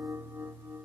うん。